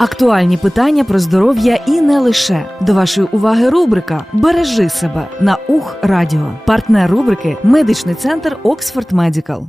Актуальні питання про здоров'я і не лише до вашої уваги. Рубрика Бережи себе на Ух Радіо. Партнер рубрики Медичний центр Оксфорд Медікал.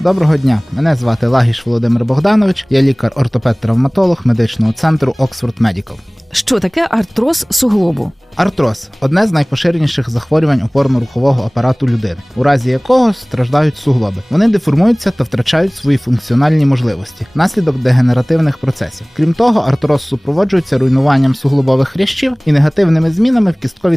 Доброго дня, мене звати Лагіш Володимир Богданович, я лікар-ортопед-травматолог медичного центру Оксфорд Медикал. Що таке артроз суглобу? Артроз одне з найпоширеніших захворювань опорно-рухового апарату людини, у разі якого страждають суглоби. Вони деформуються та втрачають свої функціональні можливості внаслідок дегенеративних процесів. Крім того, артроз супроводжується руйнуванням суглобових хрящів і негативними змінами в кістковій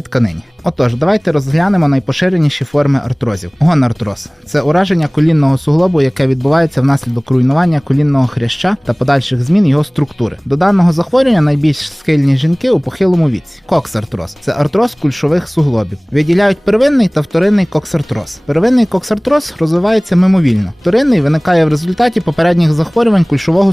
тканині. Отож, давайте розглянемо найпоширеніші форми артрозів. Гонартроз це ураження колінного суглобу, яке відбувається внаслідок руйнування колінного хряща та подальших змін його структури. До даного захворювання найбільш схильні жінки у похилому віці. Коксартроз це артроз кульшових суглобів. Виділяють первинний та вторинний коксартроз. Первинний коксартроз розвивається мимовільно. Вторинний виникає в результаті попередніх захворювань кульшового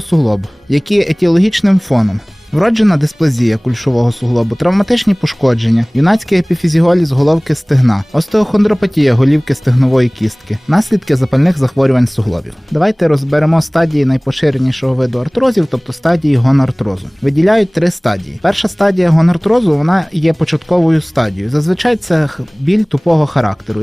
суглобу, які етіологічним фоном. Вроджена дисплазія кульшового суглобу, травматичні пошкодження, юнацький епіфізіоліз головки стегна, остеохондропатія голівки стегнової кістки, наслідки запальних захворювань суглобів. Давайте розберемо стадії найпоширенішого виду артрозів, тобто стадії гонартрозу. Виділяють три стадії. Перша стадія гонартрозу вона є початковою стадією. Зазвичай це біль тупого характеру,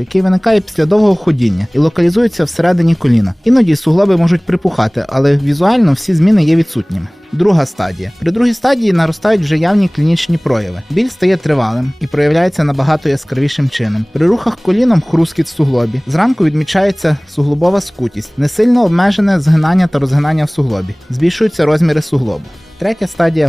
який виникає після довгого ходіння і локалізується всередині коліна. Іноді суглоби можуть припухати, але візуально всі зміни є відсутніми. Друга стадія. При другій стадії наростають вже явні клінічні прояви. Біль стає тривалим і проявляється набагато яскравішим чином. При рухах коліном хрускіт в суглобі. Зранку відмічається суглобова скутість, несильно обмежене згинання та розгинання в суглобі. Збільшуються розміри суглобу. Третя стадія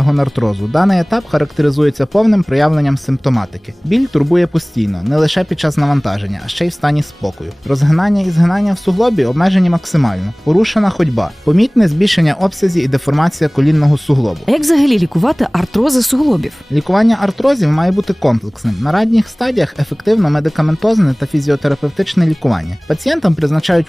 гонартрозу. Даний етап характеризується повним проявленням симптоматики. Біль турбує постійно, не лише під час навантаження, а ще й в стані спокою. Розгинання і згинання в суглобі обмежені максимально. Порушена ходьба, помітне збільшення обсязі і деформація колінного суглобу. А як взагалі лікувати артрози суглобів? Лікування артрозів має бути комплексним. На ранніх стадіях ефективно медикаментозне та фізіотерапевтичне лікування. Пацієнтам призначають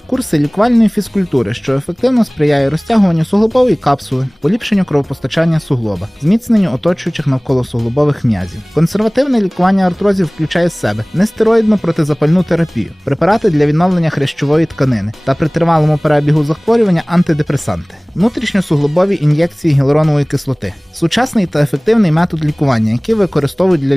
курси лікувальної фізкультури, що ефективно сприяє розтягуванню суглобової капсули, поліпшенню кровопостачання суглоба, зміцненню оточуючих навколо суглобових м'язів. Консервативне лікування артрозів включає в себе нестероїдну протизапальну терапію, препарати для відновлення хрящової тканини та при тривалому перебігу захворювання антидепресанти, внутрішньосуглобові ін'єкції гіалуронової кислоти, сучасний та ефективний метод лікування, який використовують для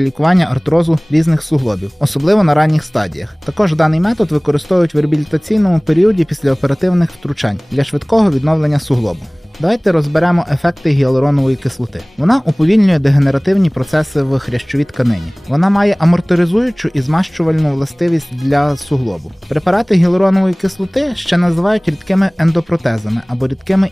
лікування артрозу різних суглобів, особливо на ранніх стадіях. Також даний метод використовують в реабілітаційному періоді після оперативних втручань для швидкого відновлення суглобу. Давайте розберемо ефекти гіалуронової кислоти. Вона уповільнює дегенеративні процеси в хрящовій тканині. Вона має амортизуючу і змащувальну властивість для суглобу. Препарати гіалуронової кислоти ще називають рідкими ендопротезами або рідкими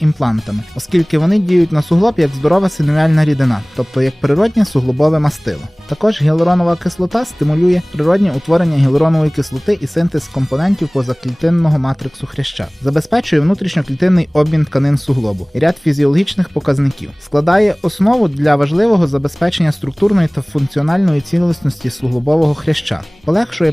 імплантами, оскільки вони діють на суглоб як здорова синувіальна рідина, тобто як природнє суглобове мастило. Також гіалуронова кислота стимулює природнє утворення гіалуронової кислоти і синтез компонентів позаклітинного матриксу хряща, забезпечує внутрішньоклітинний обмін тканин суглобу ряд фізіологічних показників, складає основу для важливого забезпечення структурної та функціональної цілісності суглобового хряща, полегшує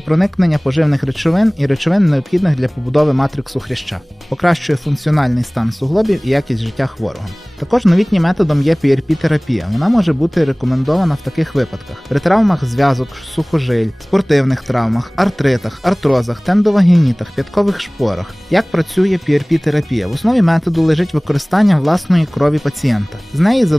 проникнення поживних речовин і речовин необхідних для побудови матриксу хряща, покращує функціональний стан суглобів і якість життя хворого. Також новітнім методом є PRP-терапія. Вона може бути рекомендована в таких випадках: при травмах зв'язок, сухожиль, спортивних травмах, артритах, артрозах, тендовагінітах, п'яткових шпорах. Як працює PRP-терапія? В основі методу лежить використання власної крові пацієнта. З неї за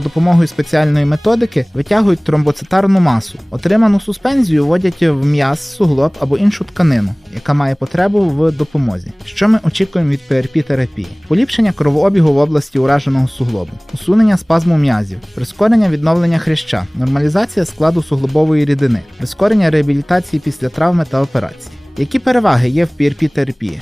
допомогою спеціальної методики витягують тромбоцитарну масу. Отриману суспензію вводять в м'яз, суглоб або іншу тканину, яка має потребу в допомозі. Що ми очікуємо від PRP-терапії? Поліпшення кровообігу в області ураженого суглобу, усунення спазму м'язів, прискорення відновлення хряща, нормалізація складу суглобової рідини, прискорення реабілітації після травми та операції. Які переваги є в PRP-терапії?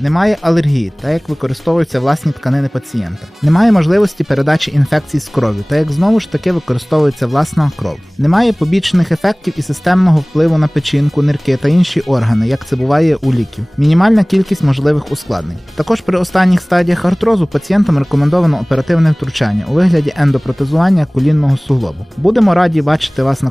Немає алергії, та як використовуються власні тканини пацієнта. Немає можливості передачі інфекцій з кров'ю, та як знову ж таки використовується власна кров. Немає побічних ефектів і системного впливу на печінку, нирки та інші органи, як це буває у ліків. Мінімальна кількість можливих ускладнень. Також при останніх стадіях артрозу пацієнтам рекомендовано оперативне втручання у вигляді ендопротезування колінного суглобу. Будемо раді бачити вас на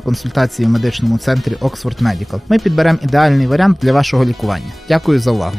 консультації в медичному центрі Oxford Medical. Ми підберемо ідеальний варіант для вашого лікування. Дякую за увагу.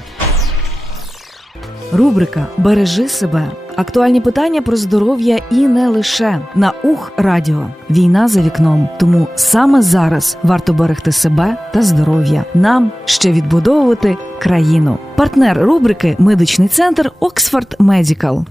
Рубрика Бережи себе. Актуальні питання про здоров'я і не лише на Ух Радіо. Війна за вікном. Тому саме зараз варто берегти себе та здоров'я. Нам ще відбудовувати країну. Партнер рубрики Медичний центр Оксфорд Медікал.